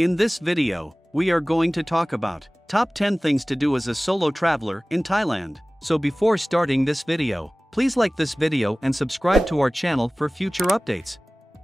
In this video, we are going to talk about top 10 things to do as a solo traveler in Thailand. So before starting this video, please like this video and subscribe to our channel for future updates.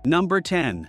Number 10.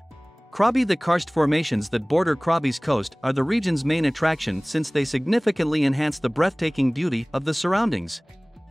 Krabi The karst formations that border Krabi's coast are the region's main attraction since they significantly enhance the breathtaking beauty of the surroundings.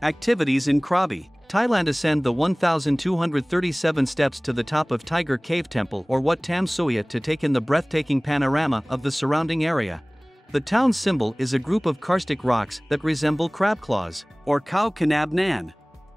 Activities in Krabi Thailand ascend the 1,237 steps to the top of Tiger Cave Temple or Wat Tham Suea to take in the breathtaking panorama of the surrounding area. The town's symbol is a group of karstic rocks that resemble crab claws, or Khao Khanab Nam.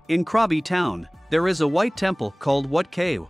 In Krabi town, there is a white temple called Wat Kaew.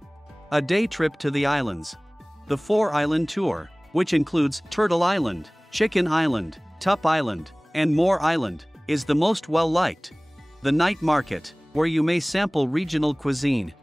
A day trip to the islands. The four island tour, which includes Turtle Island, Chicken Island, Tup Island, and Moore Island, is the most well liked. The night market, where you may sample regional cuisine.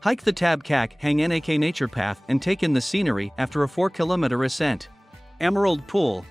Hike the Tab Kak Hang Nak Nature Path and take in the scenery after a 4 kilometer ascent. Emerald Pool.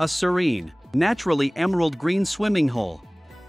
A serene, naturally emerald green swimming hole.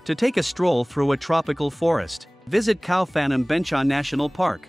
To take a stroll through a tropical forest, visit Khao Phanom Bencha National Park.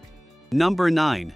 Number 9.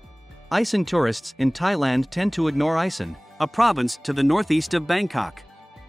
Isan tourists in Thailand tend to ignore Isan, a province to the northeast of Bangkok.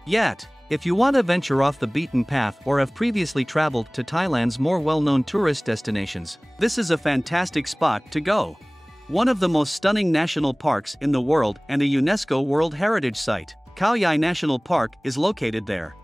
Yet, if you want to venture off the beaten path or have previously traveled to Thailand's more well-known tourist destinations, this is a fantastic spot to go. One of the most stunning national parks in the world and a UNESCO World Heritage Site, Khao Yai National Park is located there.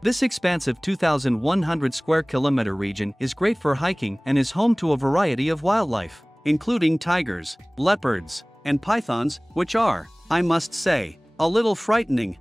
This expansive 2,100 square kilometer region is great for hiking and is home to a variety of wildlife, including tigers, leopards, and pythons, which are, I must say, a little frightening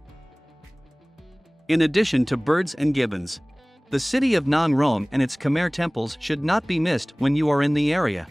in addition to birds and gibbons. The city of Nang Rong and its Khmer temples should not be missed when you are in the area.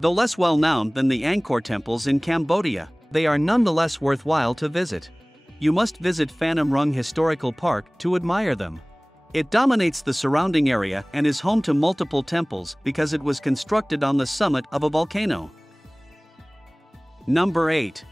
Though less well known than the Angkor temples in Cambodia, they are nonetheless worthwhile to visit. You must visit Phanom Rung Historical Park to admire them. It dominates the surrounding area and is home to multiple temples because it was constructed on the summit of a volcano. Number 8.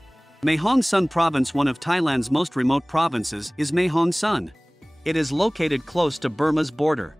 Mae Hong Son Province One of Thailand's most remote provinces is Mae Hong Son. It is located close to Burma's border.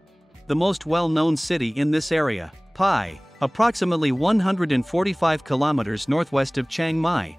The most well-known city in this area, Pai, approximately 145 kilometers northwest of Chiang Mai.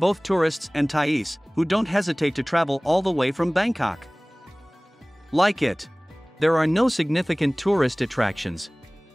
Both tourists and Thais, who don't hesitate to travel all the way from Bangkok. Like it. There are no significant tourist attractions.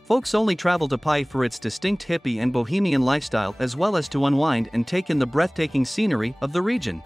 Folks only travel to Pai for its distinct hippie and bohemian lifestyle as well as to unwind and take in the breathtaking scenery of the region.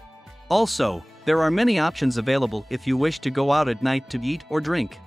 Also, there are many options available if you wish to go out at night to eat or drink.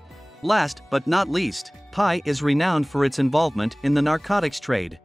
Last but not least, Pai is renowned for its involvement in the narcotics trade.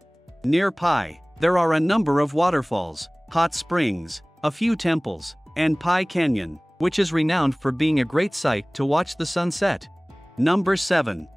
Near Pai, there are a number of waterfalls, hot springs, a few temples, and Pai Canyon, which is renowned for being a great site to watch the sunset. Number 7.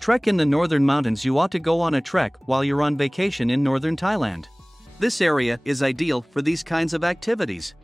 Trek in the northern mountains You ought to go on a trek while you're on vacation in northern Thailand. This area is ideal for these kinds of activities.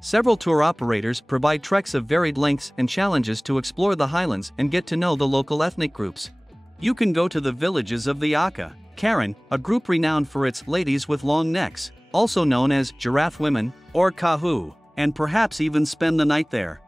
Several tour operators provide treks of varied lengths and challenges to explore the highlands and get to know the local ethnic groups. You can go to the villages of the Akha, Karen, a group renowned for its ladies with long necks, also known as giraffe women, or Kahu, and perhaps even spend the night there.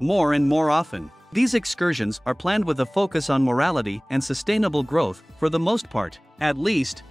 More and more often, these excursions are planned with a focus on morality and sustainable growth, for the most part, at least.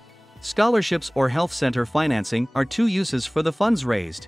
Scholarships or health center financing are two uses for the funds raised.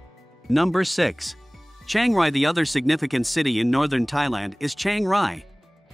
Number 6. Chiang Rai The other significant city in northern Thailand is Chiang Rai.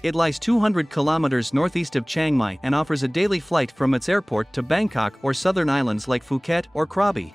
It lies 200 kilometers northeast of Chiang Mai and offers a daily flight from its airport to Bangkok or southern islands like Phuket or Krabi.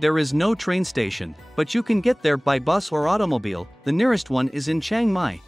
There is no train station, but you can get there by bus or automobile, the nearest one is in Chiang Mai.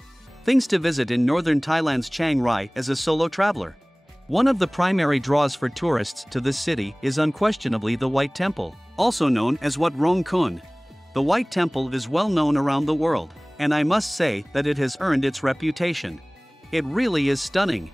Things to visit in northern Thailand's Chiang Rai as a solo traveler. One of the primary draws for tourists to this city is unquestionably the White Temple, also known as Wat Rong Khun. The White Temple is well known around the world, and I must say that it has earned its reputation. It really is stunning.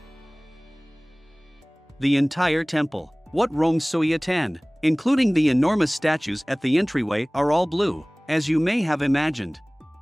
The entire temple, Wat Rong Suea Ten, including the enormous statues at the entryway, are all blue, as you may have imagined.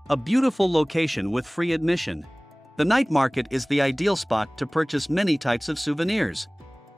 A beautiful location with free admission. The night market is the ideal spot to purchase many types of souvenirs.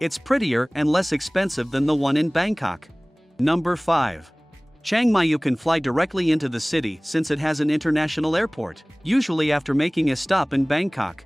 It's prettier and less expensive than the one in Bangkok. Number 5. Chiang Mai you can fly directly into the city since it has an international airport, usually after making a stop in Bangkok.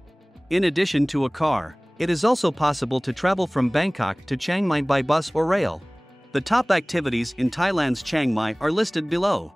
In addition to a car, it is also possible to travel from Bangkok to Chiang Mai by bus or rail. The top activities in Thailand's Chiang Mai are listed below.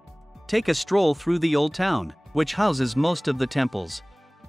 take a stroll through the old town, which houses most of the temples.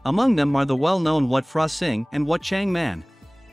Among them are the well-known Wat Phra Sing and Wat Chang Man.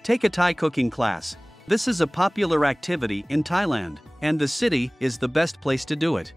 Take a Thai cooking class. This is a popular activity in Thailand, and the city is the best place to do it.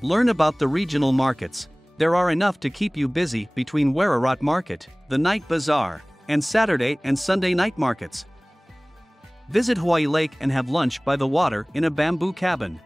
Learn about the regional markets. There are enough to keep you busy between Warorot Market, the night bazaar, and Saturday and Sunday night markets. Visit Hawaii Lake and have lunch by the water in a bamboo cabin.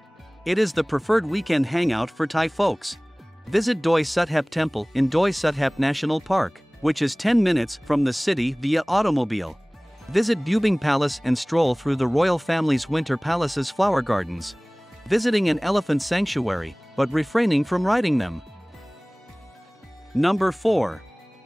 It is the preferred weekend hangout for Thai folks. Visit Doi Suthep Temple in Doi Suthep National Park, which is 10 minutes from the city via automobile. Visit Bhubing Palace and stroll through the royal family's winter palace's flower gardens. Visiting an elephant sanctuary, but refraining from riding them. Number 4.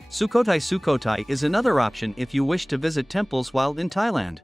Sukhothai Sukhothai is another option if you wish to visit temples while in Thailand.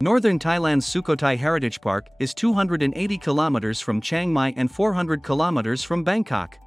Northern Thailand's Sukhothai Heritage Park is 280 kilometers from Chiang Mai and 400 kilometers from Bangkok.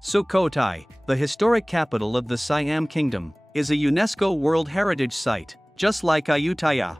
Sukhothai, the historic capital of the Siam Kingdom, is a UNESCO World Heritage Site, just like Ayutthaya.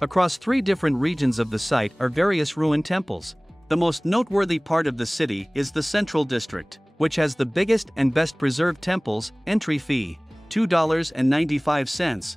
Across three different regions of the site are various ruined temples. The most noteworthy part of the city is the Central District, which has the biggest and best preserved temples, entry fee, $2.95,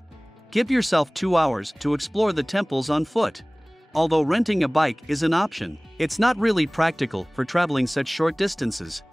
Give yourself two hours to explore the temples on foot. Although renting a bike is an option, it's not really practical for traveling such short distances.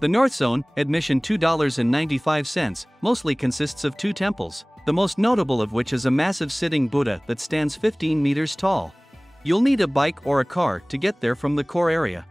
The North Zone, admission $2.95, mostly consists of two temples, the most notable of which is a massive sitting Buddha that stands 15 meters tall. You'll need a bike or a car to get there from the core area.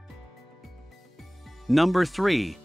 Number 3.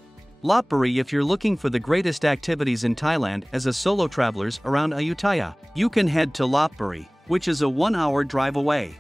Lopburi if you're looking for the greatest activities in Thailand as a solo travelers around Ayutthaya, you can head to Lopburi, which is a one-hour drive away.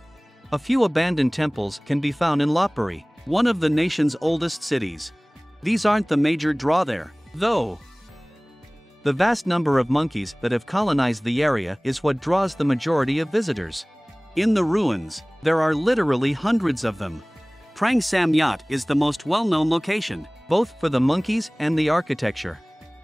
A few abandoned temples can be found in Lopburi, one of the nation's oldest cities. These aren't the major draw there, though. The vast number of monkeys that have colonized the area is what draws the majority of visitors. In the ruins, there are literally hundreds of them. Prang Sam Yot is the most well-known location, both for the monkeys and the architecture.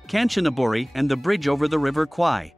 Kanchanaburi and the bridge over the river Kwai.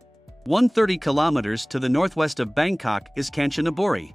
130 kilometers to the northwest of Bangkok is Kanchanaburi.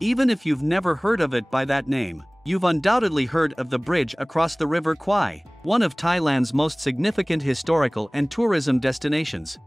Even if you've never heard of it by that name, you've undoubtedly heard of the bridge across the river Kwai, one of Thailand's most significant historical and tourism destinations.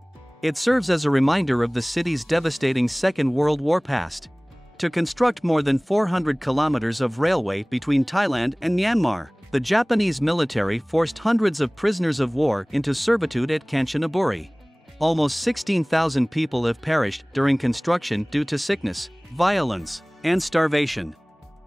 It serves as a reminder of the city's devastating Second World War past. To construct more than 400 kilometers of railway between Thailand and Myanmar, the Japanese military forced hundreds of prisoners of war into servitude at Kanchanaburi. Almost 16,000 people have perished during construction due to sickness, violence, and starvation.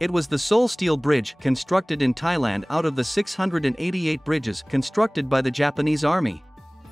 It was the sole steel bridge constructed in Thailand out of the 688 bridges constructed by the Japanese army.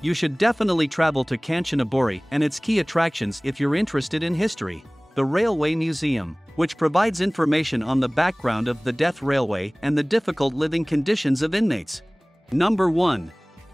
You should definitely travel to Kanchanaburi and its key attractions if you're interested in history. The Railway Museum, which provides information on the background of the death railway and the difficult living conditions of inmates. Number 1.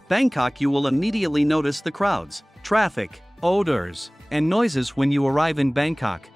Bangkok You will immediately notice the crowds, traffic, odors, and noises when you arrive in Bangkok.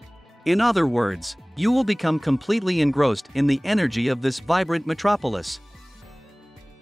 In other words, you will become completely engrossed in the energy of this vibrant metropolis.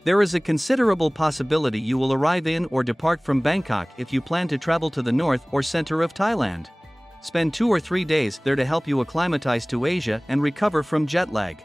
There is a considerable possibility you will arrive in or depart from Bangkok if you plan to travel to the north or center of Thailand. Spend two or three days there to help you acclimatize to Asia and recover from jet lag.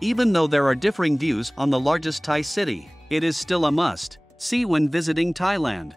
Even though there are differing views on the largest Thai city, it is still a must see when visiting Thailand.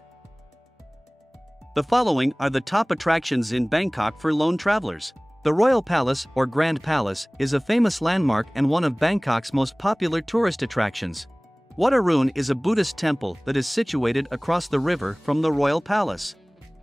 The following are the top attractions in Bangkok for lone travelers. The Royal Palace or Grand Palace is a famous landmark and one of Bangkok's most popular tourist attractions. Wat Arun is a Buddhist temple that is situated across the river from the Royal Palace.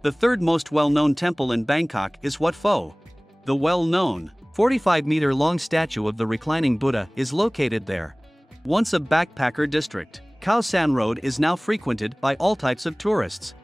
The third most well-known temple in Bangkok is Wat Pho. The well-known, 45-meter-long statue of the reclining Buddha is located there. Once a backpacker district, Khao San Road is now frequented by all types of tourists.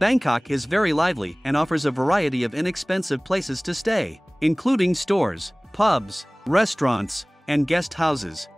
Bangkok is very lively and offers a variety of inexpensive places to stay, including stores, pubs, restaurants, and guest houses.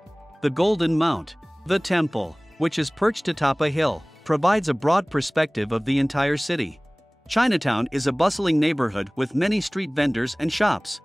The Golden Mount, the temple, which is perched atop a hill, provides a broad perspective of the entire city. Chinatown is a bustling neighborhood with many street vendors and shops.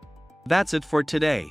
That's it for today.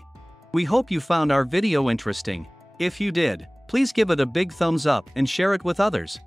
We hope you found our video interesting. If you did, please give it a big thumbs up and share it with others.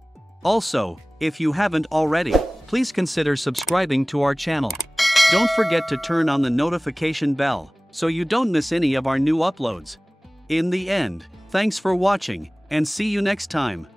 Also, if you haven't already, please consider subscribing to our channel. Don't forget to turn on the notification bell so you don't miss any of our new uploads. In the end, thanks for watching and see you next time.